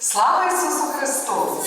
Слава Ісусу Христу!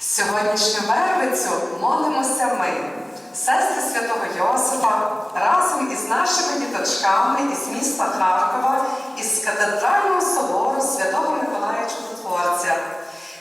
Сьогоднішню вервицю молимося ми, сестри святого Йосипа, разом із нашими діточками із міста Харкова, із катедрального собору святого Миколая Чудотворця.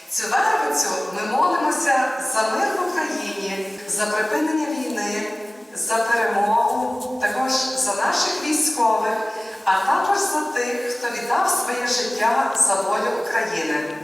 Цю вервицю ми молимося за мир в Україні, за припинення війни, за перемогу, також за наших військових, а також за тих, хто віддав своє життя за волю України.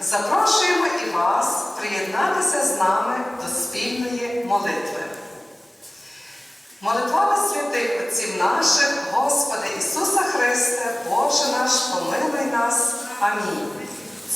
Запрошуємо і вас приєднатися з нами до спільної молитви. Молитвами святих Отців наших, Господи Ісуса Христе, Боже наш, помилуй нас. Амінь.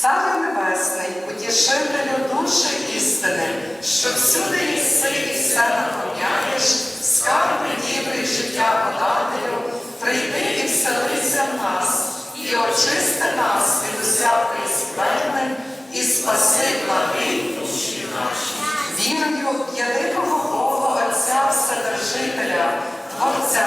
Царю Небесний, утішителю душі істини, що всюди єси і все наповняєш, скарби діви життя подателю, прийди і вселися в нас, і очисти нас від усякої скверни, і спаси благи душі наші. Вірою єдиного Бога Отця Вседержителя, Творця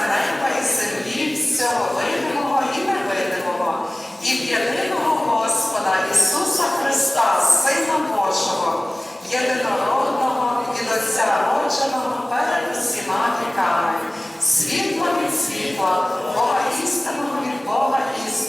неба і землі, всього видимого і невидимого, і в єдиного Господа Ісуса Христа, Сина Божого, єдинородного від Отця родженого перед усіма віками, світло від світла,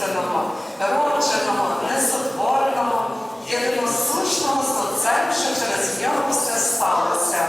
істинного, родженого, несотвореного, єдиносушного з Отцем, що через нього все сталося.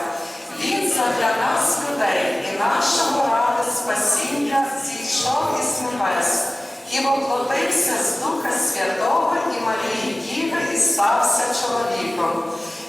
Він задля нас, людей, і нашого ради спасіння зійшов із небес. І воплотився з Духа Святого і Марії Діви і стався чоловіком,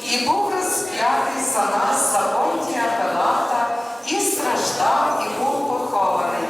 і був розп'ятий за нас за Понтія Пилата, і страждав, і був похований,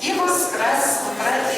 і воскрес у третій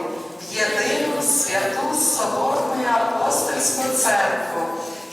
єдину святу Соборну апостольську церкву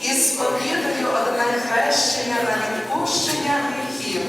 і сповідаю одне хрещення на відпущення гріхів,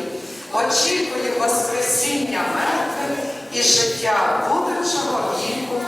очікую Воскресіння мертвих і життя будучого віку.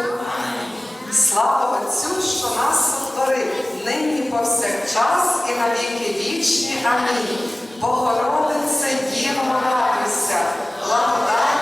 Слава Отцю, що нас сотворив, нині повсякчас і на віки вічні. Амінь. Богородице, Діво, радуйся, благодатна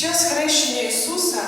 час хрещення Ісуса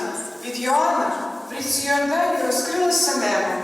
від Йоанна в річці Йордані розкрилося небо,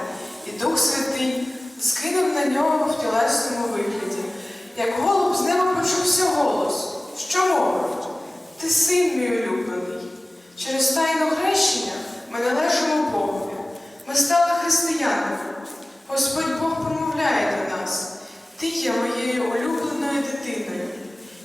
і Дух Святий скинув на нього в тілесному вигляді. Як голуб з неба почувся голос, що мовить? Ти син мій улюблений. Через тайну хрещення ми належимо Богові. Ми стали християнами. Господь Бог промовляє до нас. Ти є моєю улюбленою дитиною.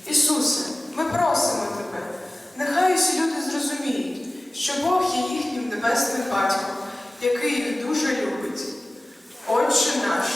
Ісусе, ми просимо тебе. Нехай усі люди зрозуміють, що Бог є їхнім небесним батьком, який їх дуже любить. Отче наш,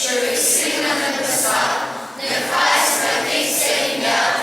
що єси на небесах, нехай святиться ім'я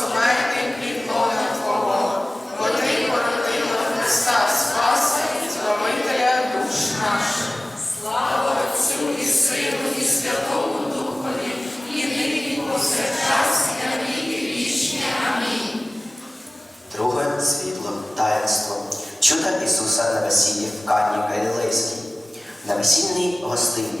весільній гостині.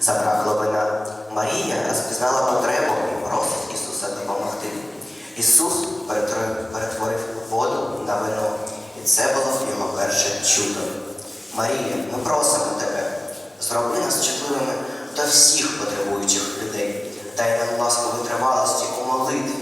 Забракла вина. Марія розпізнала потребу і просить Ісуса допомогти. Ісус перетворив воду на вино, і це було його перше чудо. Марія, ми просимо тебе, зроби нас чутливими до всіх потребуючих людей, дай нам ласку витривалості у молитві,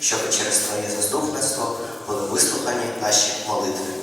щоб через Твоє заступництво були вислухані наші молитви.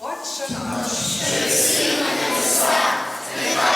Отче наш, що сила на Amen.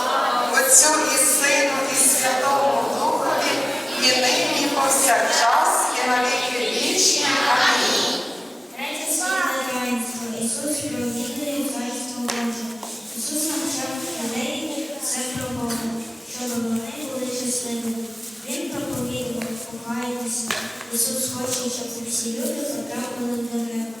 щоб вони були щасливими. Він проповідував, покаялися. Ісус хоче, щоб всі люди потрапили до неба.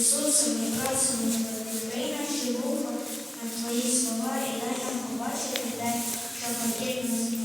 Ісус, ми просимо, відкрий наші вуха на Твої слова і дай нам побачити те, що потрібно змінити.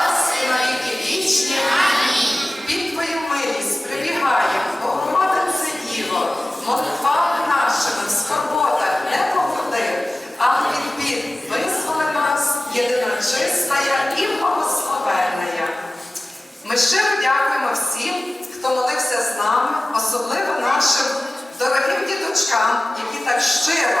старичкам, які так щиро,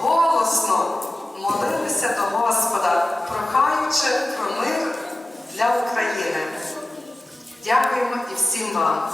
голосно молилися до Господа, прохаючи про мир для України. Дякуємо і всім вам.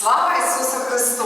Слава Ісусу Христу!